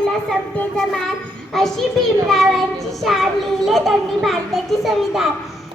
केला समतेचा मान अशी भीमरावांची शान लिहिले त्यांनी भारताचे संविधान.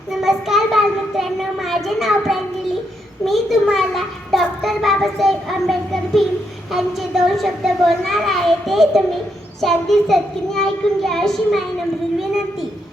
नमस्कार बालमित्रांनो माझे नाव प्रांजली मी तुम्हाला डॉक्टर बाबासाहेब आंबेडकर भीम यांचे दोन शब्द बोलणार आहे. ते तुम्ही शांती सत्कीने ऐकून घ्या अशी माझी नम्र विनंती.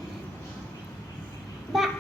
भा-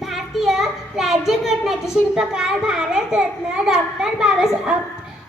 भारतीय राज्यघटनेचे शिल्पकार भारतरत्न डॉक्टर बाबासाहेब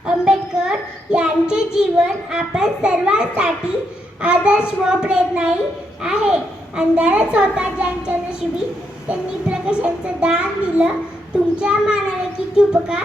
आंबेडकर यांचे जीवन आपण सर्वांसाठी आदर्श व प्रेरणाई आहे. अंधारात होता ज्यांच्या नशिबी त्यांनी प्रकाशांचं दान दिलं तुमच्या मानाने किती उपकार?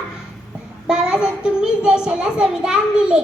बाबासाहेब तुम्ही देशाला संविधान दिले.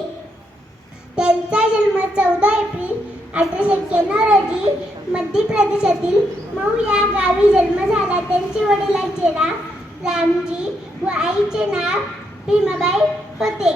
त्यांचा जन्म चौदा एप्रिल अठराशे एक्क्याण्णव रोजी मध्य प्रदेशातील मऊ या गावी जन्म झाला. त्यांचे वडिलांचे नाव रामजी व आईचे नाव भीमाबाई होते.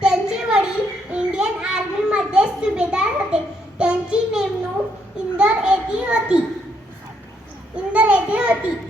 त्यांचे वडील इंडियन आर्मीमध्ये सुभेदार होते. त्यांची नेमणूक इंदोर येथे होती. इंदोर येथे होती.